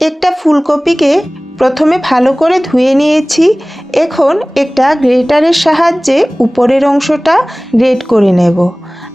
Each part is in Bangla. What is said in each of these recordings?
একটা ফুলকপিকে প্রথমে ভালো করে ধুয়ে নিয়েছি। এখন একটা গ্রেটারের সাহায্যে উপরের অংশটা গ্রেট করে নেব।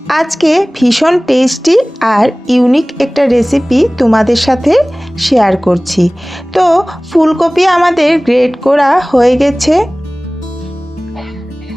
আজকে ভীষণ টেস্টি আর ইউনিক একটা রেসিপি তোমাদের সাথে শেয়ার করছি। তো ফুলকপি আমাদের গ্রেট করা হয়ে গেছে।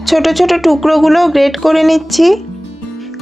ছোট ছোট টুকরোগুলো গ্রেট করে নিচ্ছি।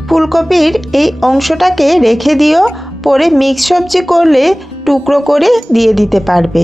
ফুলকপির এই অংশটাকে রেখে দিও। পরে মিক্স সবজি করলে টুকরো করে দিয়ে দিতে পারবে।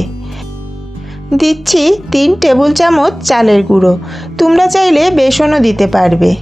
দিচ্ছি তিন টেবিল চামচ চালের গুঁড়ো। তোমরা চাইলে বেসনও দিতে পারবে।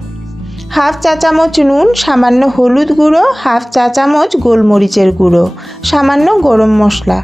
হাফ চা চামচ নুন, সামান্য হলুদ গুঁড়ো, হাফ চা চামচ গোলমরিচের গুঁড়ো, সামান্য গরম মশলা।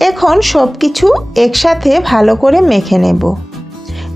এখন সব কিছু একসাথে ভালো করে মেখে নেব।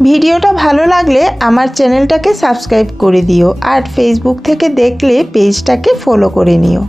ভিডিওটা ভালো লাগলে আমার চ্যানেলটাকে সাবস্ক্রাইব করে দিও আর ফেসবুক থেকে দেখলে পেজটাকে ফলো করে নিও।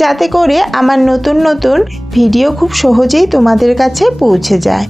যাতে করে আমার নতুন নতুন ভিডিও খুব সহজেই তোমাদের কাছে পৌঁছে যায়।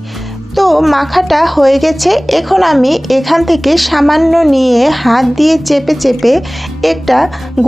তো মাখাটা হয়ে গেছে, এখন আমি এখান থেকে সামান্য নিয়ে হাত দিয়ে চেপে চেপে একটা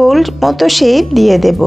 গোল মতো শেপ দিয়ে দেব।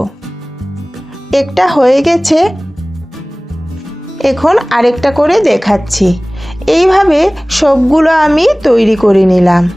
একটা হয়ে গেছে, এখন আরেকটা করে দেখাচ্ছি। এইভাবে সবগুলো আমি তৈরি করে নিলাম।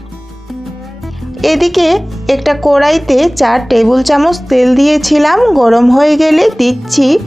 এদিকে একটা কড়াইতে চার টেবিল চামচ তেল দিয়েছিলাম, গরম হয়ে গেলে দিচ্ছি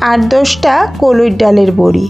আট দশটা কলুর ডালের বড়ি।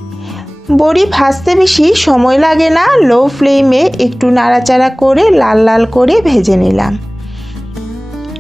বড়ি ভাজতে বেশি সময় লাগে না, লো ফ্লেমে একটু নাড়াচাড়া করে লাল লাল করে ভেজে নিলাম।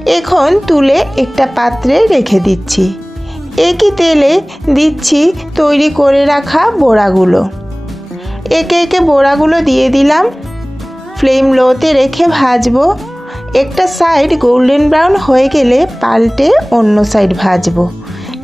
এখন তুলে একটা পাত্রে রেখে দিচ্ছি। একই তেলে দিচ্ছি তৈরি করে রাখা বড়াগুলো। একে একে বড়াগুলো দিয়ে দিলাম। ফ্লেম লোতে রেখে ভাজবো। একটা সাইড গোল্ডেন ব্রাউন হয়ে গেলে পাল্টে অন্য সাইড ভাজবো।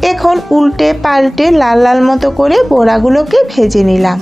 এখন উল্টে পাল্টে লাল লাল মতো করে বড়াগুলোকে ভেজে নিলাম।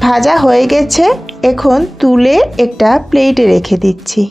ভাজা হয়ে গেছে। এখন তুলে একটা প্লেটে রেখে দিচ্ছি।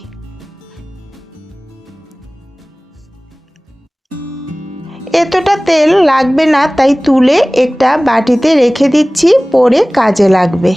এতটা তেল লাগবে না, তাই তুলে একটা বাটিতে রেখে দিচ্ছি, পরে কাজে লাগবে।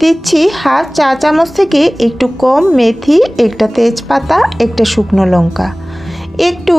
দিচ্ছি হাফ চা চামচ থেকে একটু কম মেথি, একটা তেজপাতা, একটা শুকনো লঙ্কা। একটু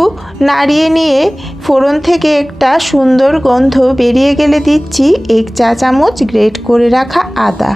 নাড়িয়ে নিয়ে ফোড়ন থেকে একটা সুন্দর গন্ধ বেরিয়ে গেলে দিচ্ছি এক চা চামচ গ্রেট করে রাখা আদা।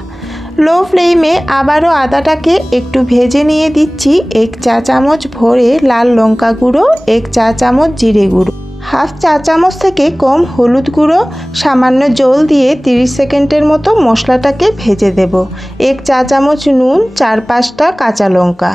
লো ফ্লেমে আবারও আদাটাকে একটু ভেজে নিয়ে দিচ্ছি, এক চা চামচ ভরে লাল লঙ্কা গুঁড়ো, এক চা চামচ জিরে গুঁড়ো। হাফ চা চামচ থেকে কম হলুদ গুঁড়ো, সামান্য জল দিয়ে 30 সেকেন্ডের মতো মশলাটাকে ভেজে দেব। এক চা চামচ নুন, চার পাঁচটা কাঁচা লঙ্কা।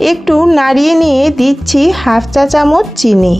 একটু নাড়িয়ে নিয়ে দিচ্ছি হাফ চা চামচ চিনি।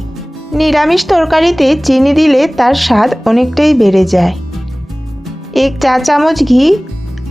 নিরামিষ তরকারিতে চিনি দিলে তার স্বাদ অনেকটাই বেড়ে যায়। এক চা চামচ ঘি।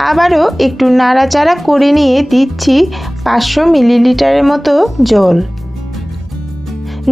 আবারও একটু নাড়াচাড়া করে নিয়ে দিচ্ছি পাঁচশো মিলিলিটারের মতো জল।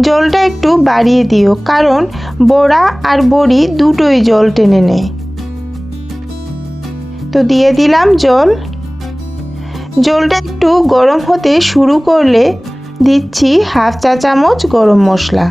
জলটা একটু বাড়িয়ে দিও, কারণ বড়া আর বড়ি দুটোই জল টেনে নেয়। তো দিয়ে দিলাম জল। জলটা একটু গরম হতে শুরু করলে দিচ্ছি হাফ চা চামচ গরম মশলা।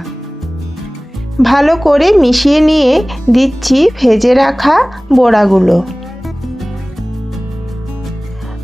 ভালো করে মিশিয়ে নিয়ে দিচ্ছি ভেজে রাখা বড়াগুলো।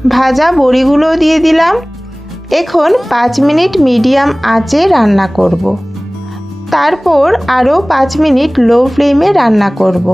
ভাজা বড়িগুলো দিয়ে দিলাম। এখন পাঁচ মিনিট মিডিয়াম আঁচে রান্না করব। তারপর আরও পাঁচ মিনিট লো ফ্লেমে রান্না করব।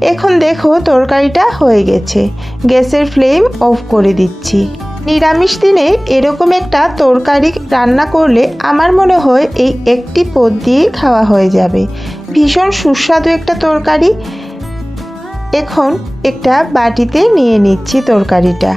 এখন দেখো তরকারিটা হয়ে গেছে। গ্যাসের ফ্লেম অফ করে দিচ্ছি। নিরামিষ দিনে এরকম একটা তরকারি রান্না করলে আমার মনে হয় এই একটি পদ দিয়ে খাওয়া হয়ে যাবে। ভীষণ সুস্বাদু একটা তরকারি। এখন একটা বাটিতে নিয়ে নিচ্ছি তরকারিটা।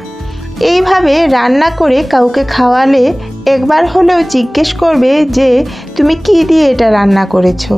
এইভাবে রান্না করে কাউকে খাওয়ালে একবার হলেও জিজ্ঞেস করবে যে, তুমি কি দিয়ে এটা রান্না করেছ?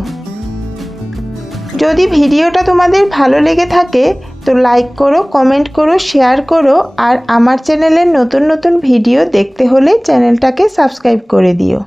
যদি ভিডিওটা তোমাদের ভালো লেগে থাকে, তো লাইক করো কমেন্ট করো শেয়ার করো, আর আমার চ্যানেলের নতুন নতুন ভিডিও দেখতে হলে চ্যানেলটাকে সাবস্ক্রাইব করে দিও।